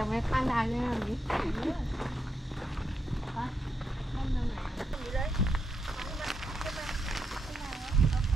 จะไม่ข้างทางเลยแบบนี้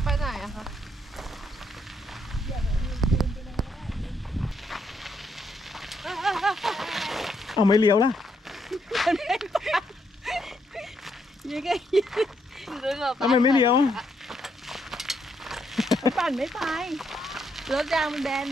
ไปไหนอะคะเอาไม่เลี้ยวล่ะยังไงเรื่องทำไมไม่เลี้ยว ปั่นไม่ไป รถยางมันแบน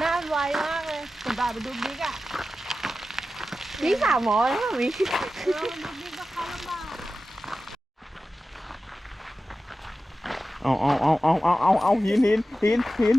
หน้าไวมากเลยผมบ่ายไปดูบิ๊กอะบิ๊กสามหมอแล้วแบบนี้เอาเอาเอาเอาเอาเอาเอาหินหินหินหิน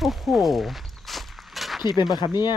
โอ้โห ขี่เป็นปะครับเนี่ย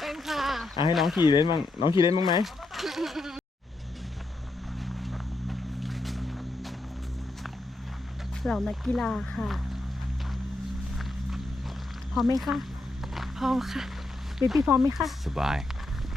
เป็นค่ะอะให้น้องขี่เล่นบ้าง น้องขี่เล่นบ้างไหม เหล่านักกีฬาค่ะพ ร้อมไหมคะ พร้อมค่ะเบบี้พร้อมไหมคะ สบาย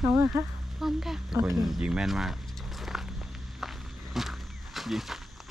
น้องอะคะ พร้อมค่ะโอคนเค ยิงแม่นมาก ยิง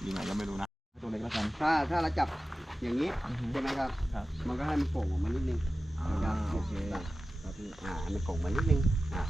ยิงไหนก็ไม่รู้นะ ตัวเล็กแล้วกัน ถ้าถ้าเราจับอย่างนี้อือฮึใช่ไหมครับ ครับ มันก็ให้มันโป่งออกมานิดนึงอ่าครับโอเคครับครับพี่อ่าให้มันโป่งมานิดนึงอ่า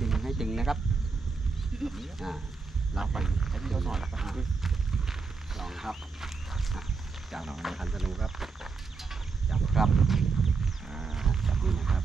ดึงให้ดึงนะครับอ่ารับไปให้พี่เขาสอนรับไปลองครับอะจับหน่อยในคันธนูครับ จับครับจับนี่นะครับ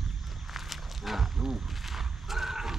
ลูก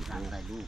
ทางอะไรลูก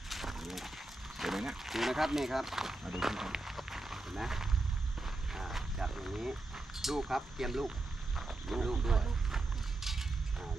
เดี๋ยวนี้เนี่ยดูนะครับนี่ครับมาดูที่กันเห็นไหมจับอย่างนี้ลูกครับเตรียมลูกลูกด้วย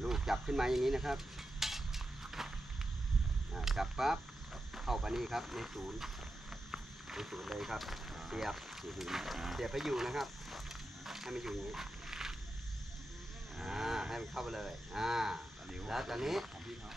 ลูกจับขึ้นมาอย่างนี้นะครับจับปั๊บเข้าไปนี่ครับในศูนย์ในศูนย์เลยครับเสียบเสียบไปอยู่นะครับให้มันอยู่อย่างนี้อ่าให้มันเข้าไปเลยอ่า แล้วตอนนี้ ของพี่เขา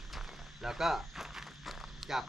แล้วก็จับ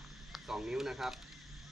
สองนิ้วนะครับ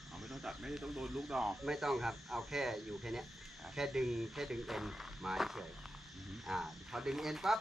เอาไม่ต้องจับไม่ต้องโดนลูกดอก ไม่ต้องครับ เอาแค่อยู่แค่เนี้ย ครับ แค่ดึงแค่ดึงเอ็นมาเฉย อือฮึอ่าพอดึงเอ็นปั๊บ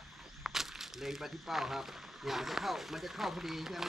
เล็งไปที่เป้าครับเนี่ยมันจะเข้ามันจะเข้าพอดีใช่ไหม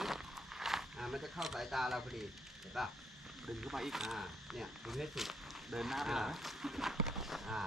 อ่ามันจะเข้าสายตาเราพอดีเห็นป่ะดึงเข้าไปอีกอ่าเนี่ยดึงให้สุดเดินหน้าไปหน่อยอ่า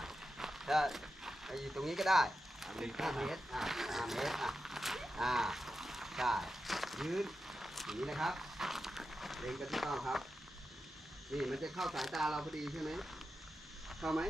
ถ้าไอ้ตรงนี้ก็ได้อะดึงห้าเข้าเมไปตรอ่าห้าเมตรอะอ่า ได้ยืนอย่างนี้นะครับเล็งไปที่เป้าครับ นี่มันจะเข้าสายตาเราพอดีใช่ไหมเข้าไหม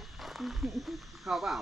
เข้าเปล่า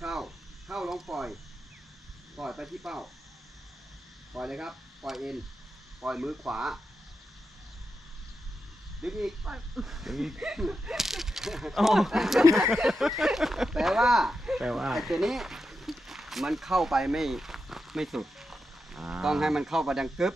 เข้า เข้าลองปล่อย ปล่อยไปที่เป้า ปล่อยเลยครับ ปล่อยเอ็น ปล่อยมือขวา ดึงอีกดึงอีกอ๋อแปลว่าแปลว่าไอ้ตัวนี้มันเข้าไปไม่ไม่สุด ต้องให้มันเข้าไปดังกึ๊บ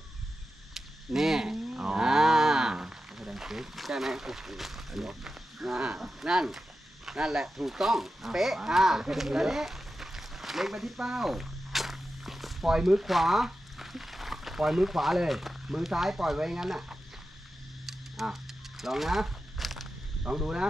นี่อ๋ออ่าแสดงคลิปใช่ไหมโอ้โหอ่านั่น นั่นแหละถูกต้องอ่าเป๊ะอ่าอ่าแล้วนี้เล็งไปที่เป้า ปล่อยมือขวา ปล่อยมือขวาเลย มือซ้ายปล่อยไว้อย่างนั้นน่ะอะลองนะ ลองดูนะ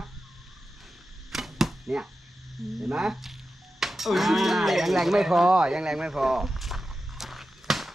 เนี่ย เห็นไหมเอ้ยอ่ายังแรงไม่พอ ยังแรงไม่พอ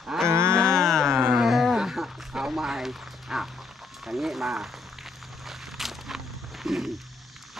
อ่าเอาใหม่อะอย่างนี้มา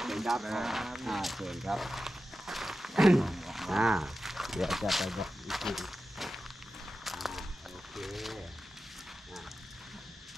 เชิญครับอ่าเชิญครับอ่าเดี๋ยวจะไปบอกอีกทีอ่าโอเคอ่า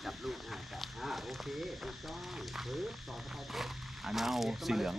จับลูกอ่าจับอ่าโอเคถูกต้องปึ๊บต่อไปปึ๊บอันนี้เอาสีเหลือง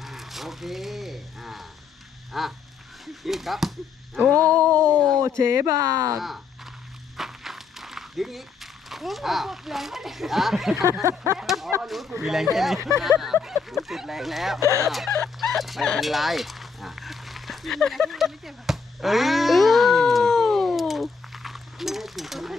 อ่าโอเคอ่าอะ ยืดครับโอ้เชบาอ่าดึงอีกอ่าอ่าอ๋อหนูสุดมีแรงแค่นี้ ล้วอ่าหนูสุดแรงแล้วอ่าไม่เป็นไรอ่าเอ้ยไม่ให้ถูกใช่ไหม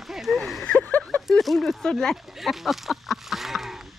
ลุงดูสุดแล้วอ่า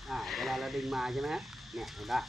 อ่าเวลาเราดึงมาใช่ไหมเนี่ยเห็นปะ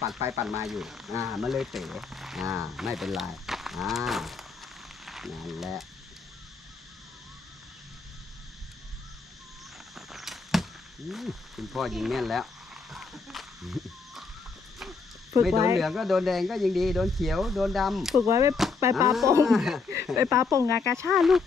ปั่นไปปั่นมาอยู่อ่ามันเลยเต๋อ่าไม่เป็นไร อ่านั่นแหละอืมคุณพ่อยิงแม่นแล้วฝึกไม่โดไว้นเหลืองก็โดนแดงก็ยังดี โดนเขียวโดนดำฝึกไว้ไปไปปลาโป่งอ่าไปปลาโป่งงากาชาติลูก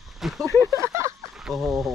โอ้โห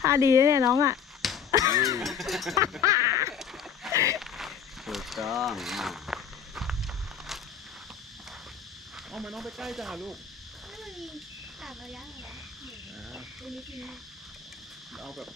ท่าดีนะเนี่ยน้องอะถูก ต้องอ่าโอ้ำไมน้องไปใกล้จังอะลูกไม่มันมีต่างระยะเหรออ่าตัวนี้จริงนะเอาแบบ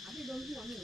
เอาไปโดนหัวหนู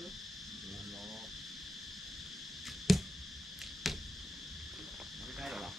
ใกล้ๆเหรอ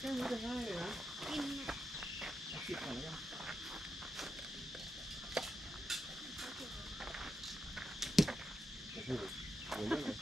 ใกล้ๆมันจะง่ายเลยนะ กินน่ะ สิบก่อนแล้วกันโอ้โหโหเรื่องเลย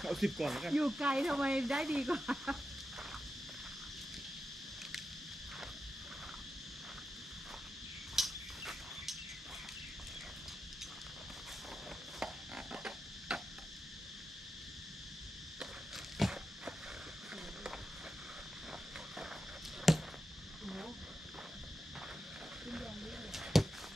เอา สิบก่อนแล้วกัน อยู่ไกลทำไมได้ดีกว่า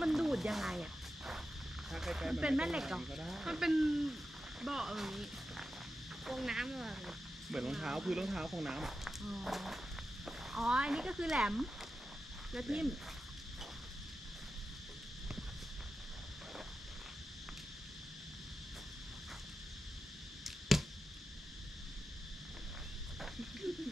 มันดูดยังไงอะ ถ้าใกล้ๆมันเป็นแม่เหล็กเหรอ ก็ได้มันเป็นเบาะอย่างนี้วงน้ำเหรอเหมือนรองเท้าคือรองเท้าของน้ำอะอ๋อ อ๋อ อันนี้ก็คือแหลม แล้วทิ่ม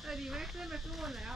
เออดีไม่ขึ้นไปข้างบนแล้ว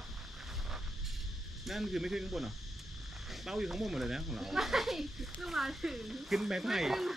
นั่นคือไม่ขึ้นข้างบนเหรอ เป้าอยู่ข้างบนหมดเลยนะของเราไม่ขึ้นมาถึงขึ้นไม้ไผ่ขึ้นมา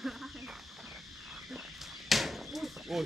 โอ้ย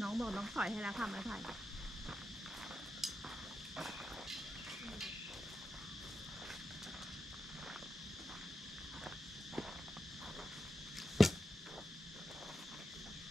น้องบอกน้องสอยให้แล้วค่ะไม้ไผ่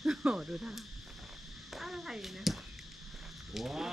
โอ้โหดูท่าอะไรไทยเนี่ยว้า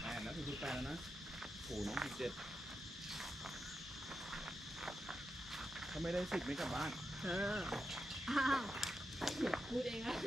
แปดแล้วถึงสิบแปดแล้วนะโอ้น้องสิบเจ็ดถ้าไม่ได้สิบไม่กลับบ้านเอออ้าวพูดเองอะข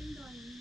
ึ้นดอยนี่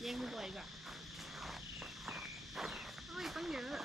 แย่งบ่อยกว่า โอ้ยตั้งเยอะ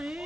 นี่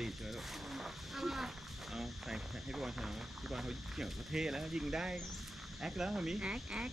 ดีดเลยลูกเอามาเอาใส่ให้พี่บอลชนะพี่บอลเขาเกี่ยวกับเท่แล้วยิงได้แอคแล้วทำนี้แอ๊กแอ๊ก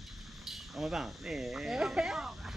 เอามาเปล่าเอ๋เอาไม่ออกอะ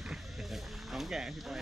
น้องแก่พี่บอย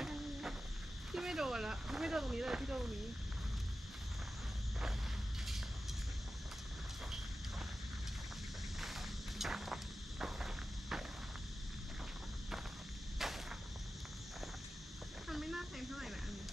พี่ไม่โดนละพี่ไม่โดนตรงนี้เลยพี่โดนตรงนี้มันไม่น่าแทงเท่าไหร่นะอันนี้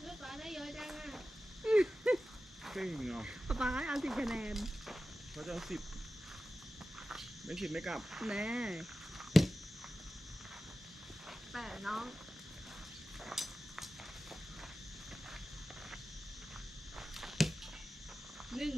เลือกร้านได้เยอะจังอะ เก่งเนาะป๊าป๊าเอาสิบคะแนนเขาจะเอาสิบไม่สิบไม่กลับแน่แปดน้องหนึ่ง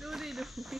ดูดิดูดิ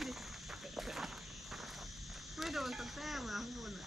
ไม่โดนสักแต้มนะข้างบนอะ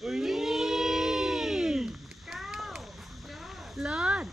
เอ้ย เก้ายอด เลิศ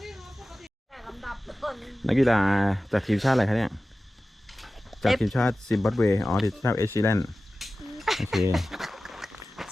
นี่เขาปกติแต่ลำดับต้ นนักกีฬาจากทีมชาติอะไรคะเนี่ย จากทีมชาติซิมบับเวอ๋อทีมชาติเอชิแลนด์โอเค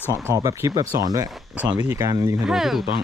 สอนขอแบบคลิปแบบสอนด้วย สอนวิธีการยิงธนูที่ถูกต้อง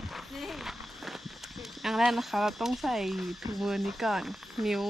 อย่างแรกนะคะ เราต้องใส่ถุงมือนี้ก่อน นิ้ว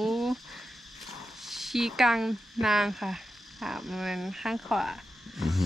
ชี้กลางนางค่ะค่ะมันข้างขวาอือฮึ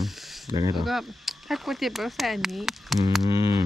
แล้วไงต่แล้อวก็ถ้ากลัวเจ็บก็ใส่อันนี้ อืม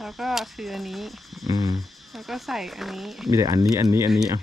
แล้วก็คืออันนี้ อืม แล้วแล้วก็ใส่อันนี้ มีแต่อันนี้อันนี้อันนี้อะ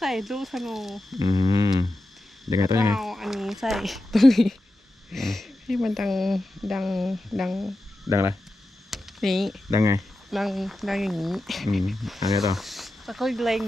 ใส่ลูกธนูอืมยังไงต้องก็ยังไงเอาอันนี้ใส่ตรงนี้ที่มันดังดังดังดังอะไรนี้ดังไงดังดังอย่างนี้อืมอะไรต่อแล้วก็เล็ง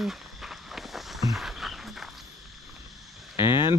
แอน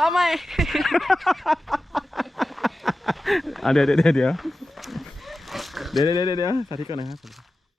ทำไมอะเดี๋ยวเดี๋ยวเดี๋ยวเดี๋ยว เดี๋ยวเดี๋ยวเดี๋ยวสาธิตก่อนนะครับ